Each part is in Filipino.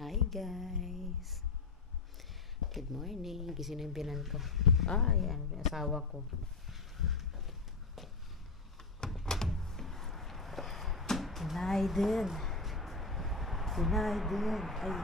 Hi guys. Good morning. Gising na yung binan ko. Ah, yan. Yung asawa ko. Günaydın. Günaydın. Ay.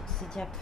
Çok sıcak.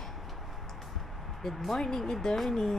Good morning, Idorni.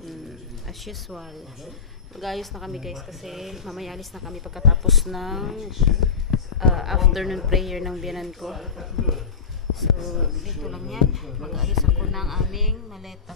Hmm, as usual. Mag-ayos na kami guys kasi mamaya alis na kami pagkatapos ng uh, afternoon prayer ng biyanan ko. So, dito lang yan. Mag-ayos ako ng aming maleta.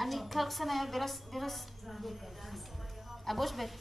Ani, kalksana ya biraz, biraz. Abos, bet.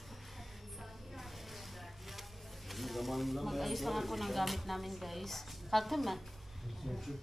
Mag-ayos lang ako ng gamit namin guys. Kalkan man.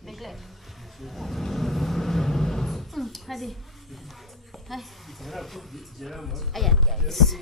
Bigla. Hmm, hadi. Ay. Ayan guys.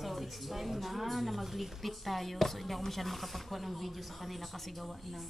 So it's time na na magligpit tayo. So hindi ako masyadong makapagkuha ng video sa kanila kasi gawa ng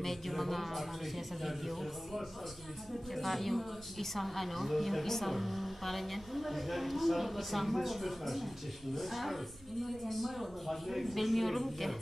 medyo mga ano siya sa video. Tsaka yung isang ano, yung isang para niyan. Yung isang ah, bilmiyorum ki.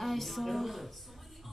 Ay, so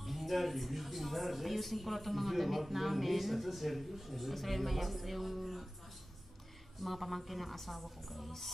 binlerce, yüz binlerce ayusin ko na itong mga damit namin. Kasi rin may yung mga pamangkin ng asawa ko guys.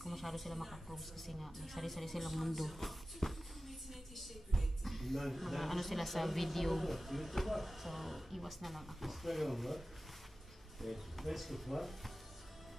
Kung masyado sila makaklose kasi nga may sari-sari silang mundo. Mga ano sila sa video. So, iwas na lang ako. Instagram var, Facebook var.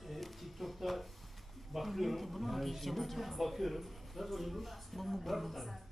E, TikTok'ta bakıyorum. Bunu mu Yani geçeceğim acaba? bakıyorum. Nasıl olur? Dört tane.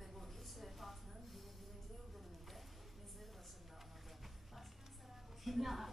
Mamaya.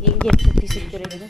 Yenge çok teşekkür ederim.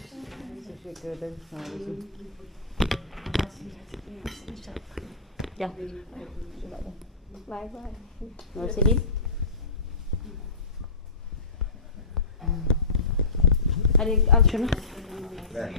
Teşekkür ederim. Sağ olasın. Gel. Bay bay. Nurselin. Hadi al şunu. Ver.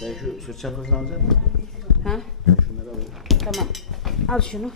Sen şu sırt çantasını alacak mısın? Ha? Şunları alayım. Tamam. Al şunu.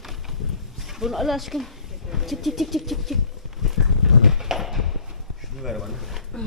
Bunu al aşkım. Çık çık çık çık çık çık. Şunu ver bana.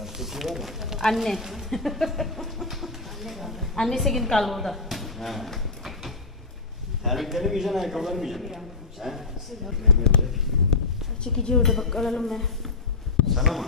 Başka şey var mı? Anne. Annesi gün kaldı orada. Ha. Terlikleri mi giyeceksin, ayakkabıları mı? Ne yapacak? Çekici orada bak alalım ben. Sana mı?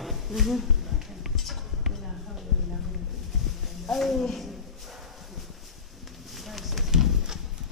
Ay.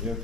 Yok.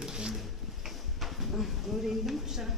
sen de.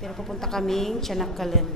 Pero pupunta kaming Chanakalan.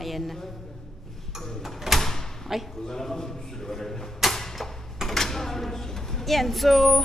Ayan na. Ay. Yan, so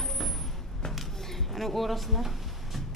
anong oras na?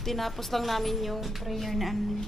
Tinapos lang namin yung prayer na ano.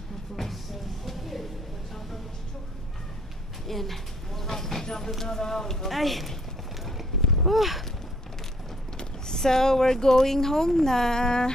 Yan. Ay. Whew. So, we're going home na.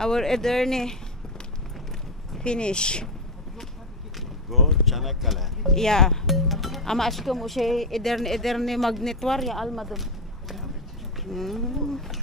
Our Ederne finish. Go Çanakkale. Ya. Ama aşkım o şey Ederne Ederne magnet var ya almadım. Hmm.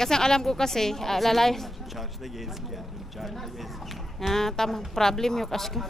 Kasi alam ko kasi ah, lalay. Çarşıda gezdik yani. Çarşıda gezdik. Ah, tamam problem yok aşkım.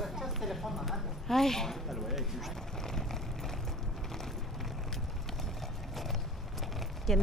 Ay. Arabaya 2-3 Yan. tane.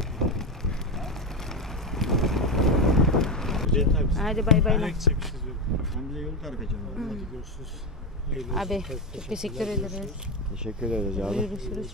tabii. Hadi bay bay na. Sen bize yol tarif edeceksin. Hadi görüşürüz. Abi çok teşekkür ederiz. Teşekkür ederiz abi. Görüşürüz.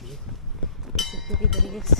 Teşekkür ederiz.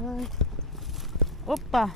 Ay. Hoppa.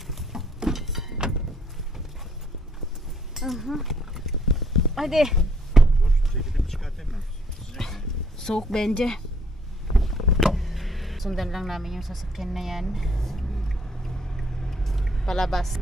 Aha. Hadi. Ceketimi ya. Soak bence. Sundan lang namin yung sasakyan na yan. Palabas.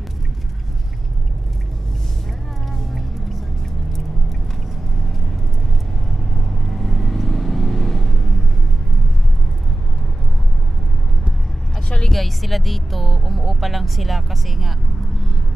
guys, sila dito, umuupa lang sila kasi nga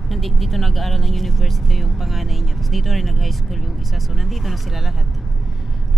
nandito dito nag-aaral ng university yung panganay niya. Tapos dito rin nag-high school yung isa. So nandito na sila lahat.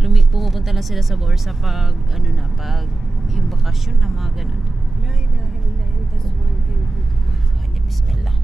Lumi pumupunta lang sila sa borsa pag ano na, pag yung bakasyon na mga ganun. La ilaha illa anta subhanaka bismillah.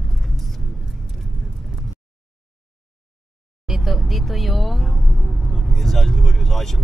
Dito dito yung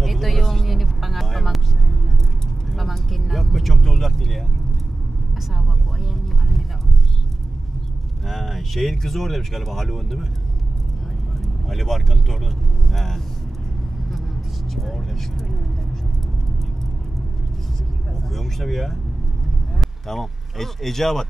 dito yung yung pamangkin pamangkin ng asawa ko. Ayan yung ano nila. Ha, şeyin kızı oradaymış galiba Haluk'un değil mi? Ali Barkan'ın torunu. Ha, orada işte. Okuyormuş tabii ya. Tamam. E- Eceabat.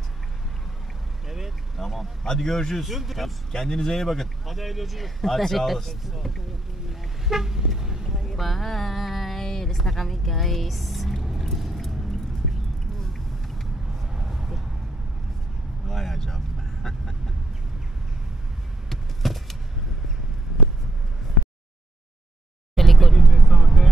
Evet. Tamam. Hadi görüşürüz. Kendinize iyi bakın. Hadi hayırlı yolculuk. Hadi sağ olasın. Bye! Alis na kami guys.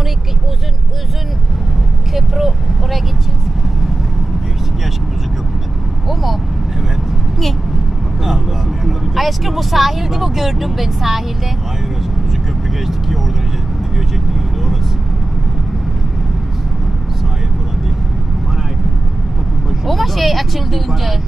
Orayı uzun uzun köprü oraya gideceğiz. O mu? Evet. Ne? Allah'ım aşkım bu sahilde bu gördüm ben sahilde. Hayır orası. Uzun köprü geçtik ki oradan işte video çektiğimizde orası. Sahil falan değil. Manay. O mu şey açıldı önce?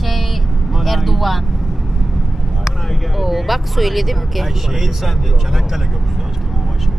Şey Erdoğan. Oo bak söyledim ki. Ay şeyin sen de Çanakkale Köprüsü aşkım o başka.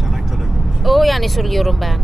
Çanakkale Köprüsü. O yani söylüyorum ben.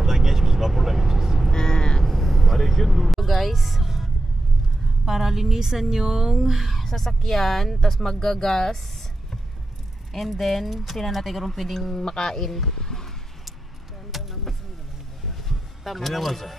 Oradan geç biz vapurla geçeceğiz. Guys, para linisan yung sasakyan, tapos maggagas. And then, tingnan natin kung pwedeng makain. Tama. Ne na namazı? yun.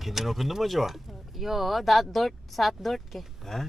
İkindin okundu mu acaba? Yo, saat 4, saat 4 ke. He?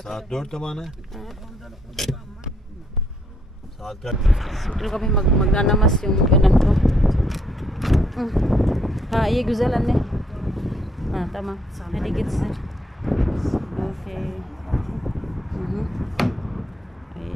Saat 4 zamanı. Saat kaç? Dito kami mag magnanamas yung kanan ko. Mm. Ha, iya güzel anne. Ha, tamam. Hadi gitsin. Okay. Mhm. Ay.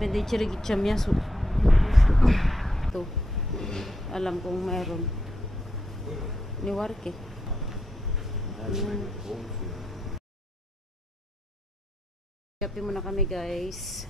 Ben de içeri gideceğim ya. Su. Ito. Alam kong meron. Ni Warke. Mm. Kape muna kami guys.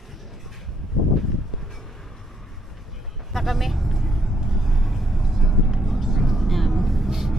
Na kami.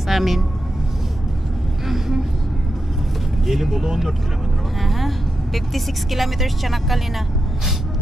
Sa amin. Gelin Bolu 14 kilometre bak. Aha. 56 kilometers Çanakkale na.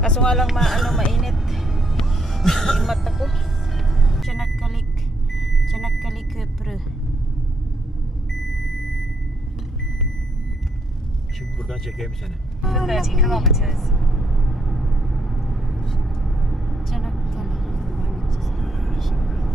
Kaso nga lang ma ano mainit. Yung mata ko. Çanakkale. Çanakkale Köprü. Şimdi buradan çekeyim seni. For 30 kilometers. Çanakkale.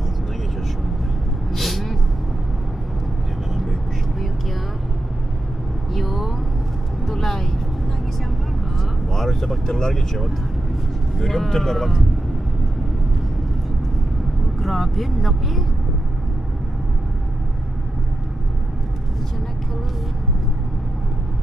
Altından geçiyoruz şu anda. Hı. Ne kadar büyükmüş. Büyük ya. Yung tulay. Oo. Var işte bak tırlar geçiyor bak. Görüyor musun tırları bak. Grabe, ang laki. Çanakkale.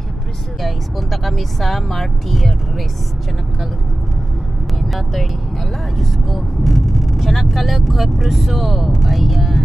Köprüsü. Guys, punta kami sa Martires, Çanakkale. Ayan, 30. Ala, Diyos ko. Çanakkale Köprüsü. Ayan.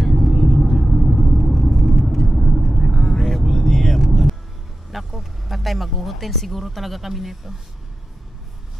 Naku, patay mag-hotel siguro talaga kami nito.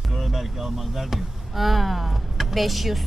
Sonra belki almazlar diyor. Ah, 500.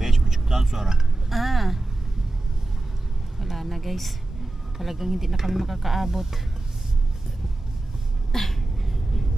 Beş buçuktan sonra. Ah. Wala na guys. Talagang hindi na kami makakaabot.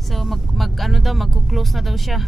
So mag, mag ano daw magko-close na daw siya.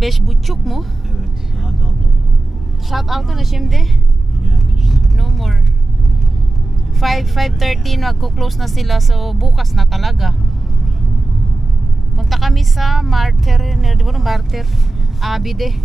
Beş buçuk mu? Evet saat altı. Shout out na şimdi. Yani işte. No more. 5 5:30 magko-close na sila so bukas na talaga. Punta kami sa Martyr, di ba Martyr? Abide.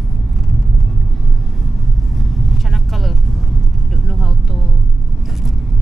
Çanakkale. I don't know how to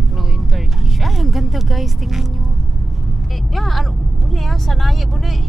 know in Turkish. Ay, ang ganda guys, tingnan nyo. Eh, yeah, ano, bune ya, sanaye, bune.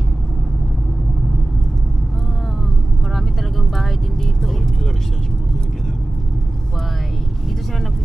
Ah, marami talagang bahay din dito eh. Why? Dito sila nag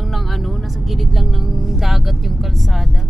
lang ng ano, nasa gilid lang ng dagat yung kalsada.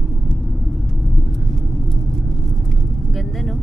Ganda no?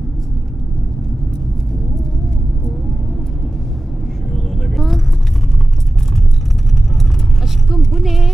Aşkım bu ne?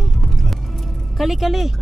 Kale kale.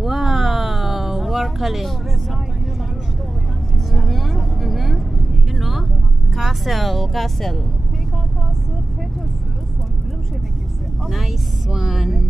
Wow, war kale. Mhm, mhm. You know? Castle, castle. Nice one.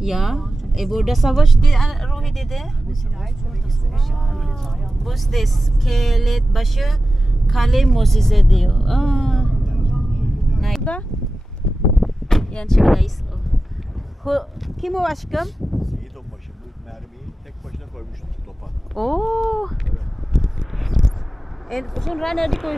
Ya, e burada savaş di ah, Rohi dedi. This? Kelet başı kale Moses diyor. Ah. Nice. Da? Yan siya guys. Kim o aşkım? Seyit Onbaşı bu mermiyi tek başına koymuştu topa. Oh. And sunra na di ko.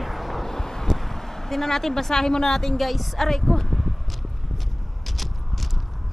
Tingnan natin, basahin muna natin guys. Aray ko.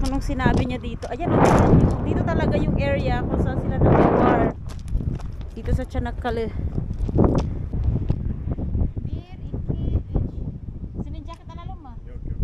Anong sinabi niya dito? Ayan, oh, dito talaga yung area kung saan sila nag-war. Dito sa Çanakkale. Bir, iki, üç. Senin jacket alalım mı? Yok yok.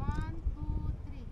One, two, three.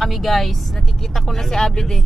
Kami guys, nakikita ko na si Abid eh.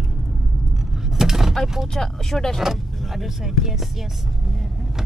Ay pucha, sure dash on. Other side, yes, yes.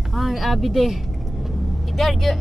Ay Abid eh. İder gö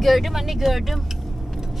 gördüm anne gördüm.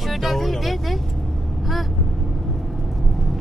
Şurada de, de, de. Ha?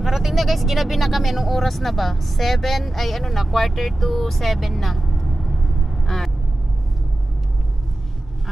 Marating na guys, ginabi na kami. Anong oras na ba? 7, ay ano na, quarter to 7 na. Ah.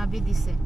Abid ise.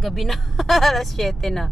Gabi na. Alas 7 na.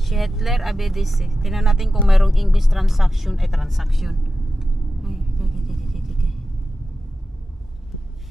Shetler Abedis eh. Tingnan natin kung mayroong English transaction. Ay, transaction.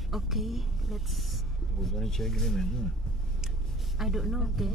Okay, let's... Buradan içeri giremeyiz değil mi? I don't know. Okay.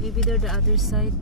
Maybe they're the other side.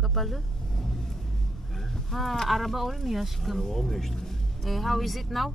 Kapalı? Ha, araba olmuyor aşkım. Araba olmuyor işte. Eh, how is it now?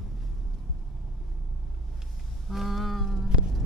Ah,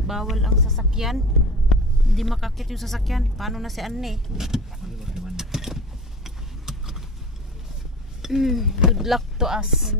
bawal ang sasakyan. Hindi makakit yung sasakyan. Paano na si Anne? Mm, good luck to us.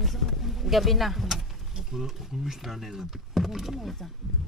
Gabi na. Okulu, okunmuştur anne ezan.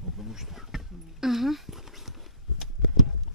Okunmuştur. Mhm.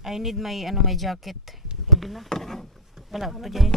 I need my ano my jacket. Pwede na. Wala pa dyan.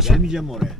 Gelmeyeceğim oraya?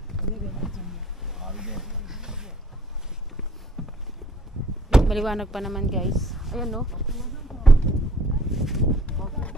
Maliwanag pa naman guys. Ayan no.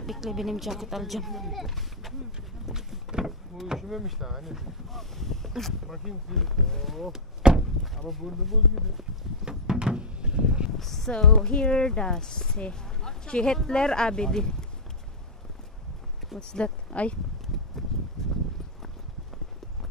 Bikli benim jacket alacağım. Bu üşümemiş daha hani. Bakayım siz. Oh. Ama burnu buz gibi. So here si, si Hitler Abedi. What's that? Ay.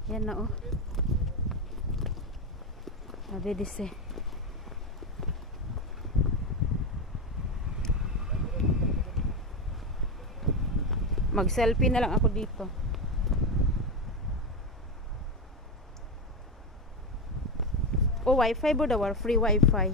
Yan na oh. Abedi si. Mag-selfie na lang ako dito. Oh, wifi ba daw? Free wifi.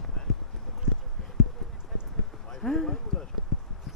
Ha?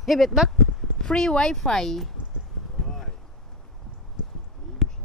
Hibit bak? Free wifi.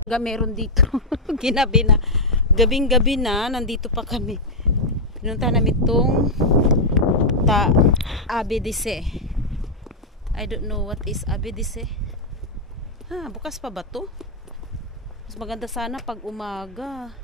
Ga meron dito. Ginabi na. Gabing gabi na, nandito pa kami. Pinunta namin itong ta Abedise. I don't know what is Abedise. Ha, bukas pa ba to? Mas maganda sana pag umaga.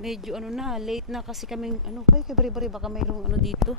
Medyo ano na, late na kasi kaming ano, kay bari-bari baka mayroong ano dito.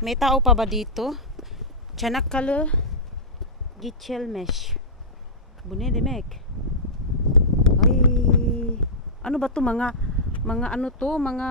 May tao pa ba dito? Çanakkale Geçilmiş. Bu ne demek? Ay, ano ba to mga mga ano to, mga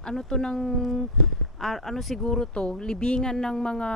ano to ng ano siguro to, libingan ng mga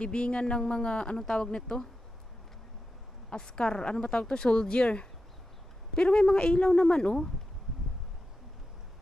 libingan ng mga anong tawag nito? Askar, ano ba tawag to? Soldier. Pero may mga ilaw naman oh.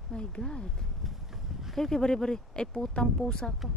My God. Kayo kay bari-bari. Ay putang pusa ka.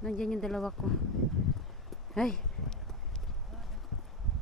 Nandiyan yung dalawa ko. Ay.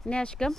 Ne aşkım?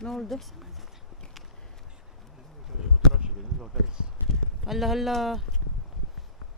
Ne oldu? Hala hala.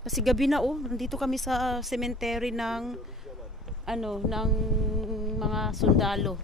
Kasi gabi na oh, nandito kami sa cemetery ng ano, ng mga sundalo.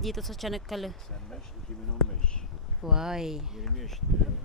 Dito sa Çanakkale. Sen 2015. Vay. 20 yaşındayım.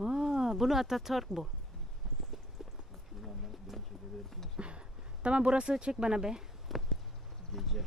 Ah, bunu Atatürk bu. Tamam burası çek bana be. Gece.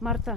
Marta.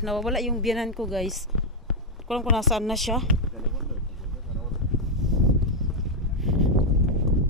Nawawala yung biyanan ko guys. Kulang ko nasaan na siya. Da.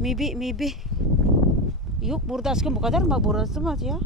Maybe, maybe. Yok burada aşkım bu kadar mı? Burası ya?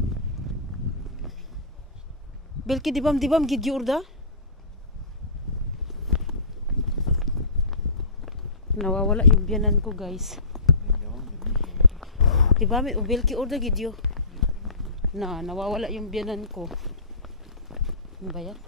Belki dibam dibam gidiyor orada. Nawawala yung biyanan ko guys. Ben devam edeyim. Diba may o belki orada gidiyor. Na, nawawala yung biyanan ko. Ano ba yan?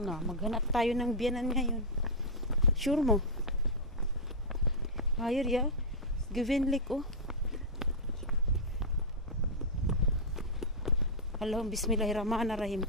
Na, maghanap tayo ng biyanan ngayon. Sure mo? Hayır ya. Güvenlik oh. Allahum bismillahirrahmanirrahim.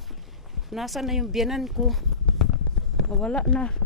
Nasaan na yung biyanan ko? Wala na.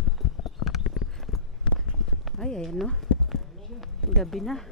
Ay, ayan no. Gabi na.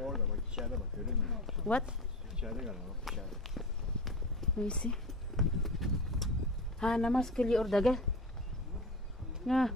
What? İçeride galiba me see. Ha, namaz kılıyor da gel. Ha,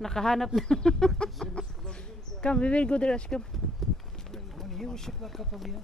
nakahanap na. Come, we will go there aşkım. Ama niye ışıklar kapalı ya?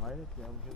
Hayret ya bu.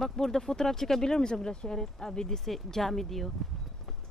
Bak burada fotoğraf çekebilir misin? Burada şehret abidisi cami diyor.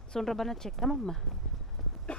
Sonra bana çek tamam mı?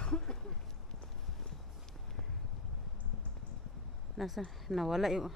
Nasa? Nawala yung...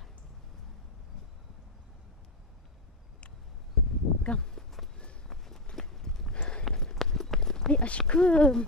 aşkım.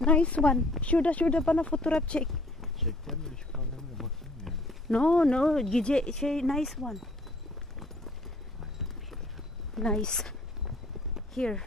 Nice one. Şurada şurada bana fotoğraf çek. Çekten mi ışık kaldırmaya bakayım ya. No no gece şey nice one. Nice. Here.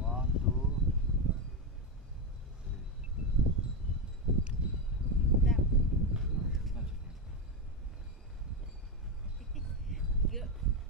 One, two.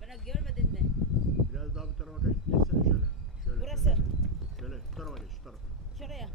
Bana görmedin mi? Biraz daha bu tarafa kaç. Geçsene şöyle. Şöyle. Burası. Şöyle şu tarafa geç şu tarafa. Şuraya.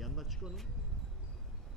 Yanına çık onun.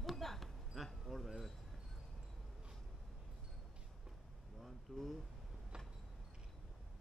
Burada. Heh orada evet. One, two,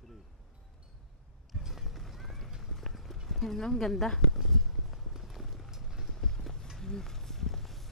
three. Ang ganda.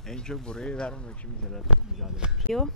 En çok burayı vermemek için mücadele, etmiş. Yo.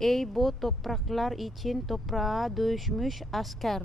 Ey bu topraklar için toprağa düşmüş asker.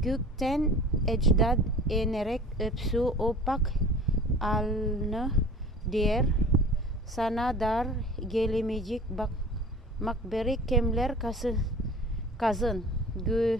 Gökten ecdad inerek öpsü opak alnı der. Sana dar gelemeyecek bak makberi kemler kasın kazın. Gö,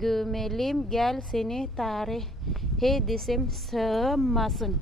gömelim gel seni tarihe desem sığmasın.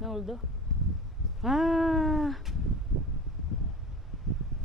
Ne oldu? Ah,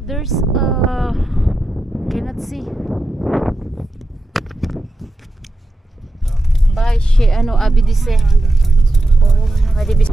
there's a cannot see. By şey ano abidise. Oh, hadi bis.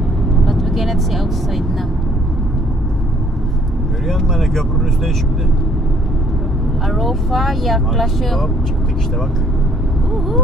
But we cannot see outside now. Hani köprünün üstüne şimdi? Arofa Bak, yaklaşım. Hop çıktık işte bak. Uhu.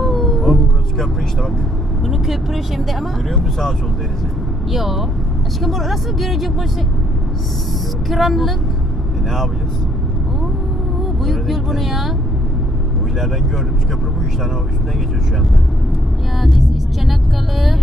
Hop burası köprü işte bak. Bunu köprü şimdi ama Görüyor musun sağ sol denizi? yo. Aşkım bu nasıl görecek bu şey? Karanlık. E ne yapacağız? Oo, büyük yol bunu ya. Bu ileriden gördüğümüz köprü bu işte. Hani o üstünden geçiyoruz şu anda. Ya this is Çanakkale.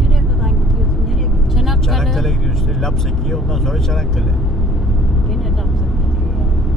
Nereye kadar gidiyorsun? Nereye gidiyorsun? Çanakkale. Çanakkale gidiyoruz işte. Lapseki ondan sonra Çanakkale.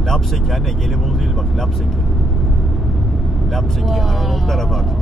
Lapseki anne Gelibolu değil bak Lapseki. Lapseki wow. Anadolu tarafı artık.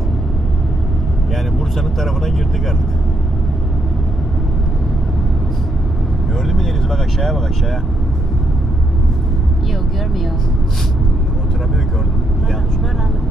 Yani Bursa'nın tarafına girdik artık. Gördün mü deniz bak aşağıya bak aşağıya. Yok görmüyor. Oturamıyor gördüm. Yanlış. Ben anladım.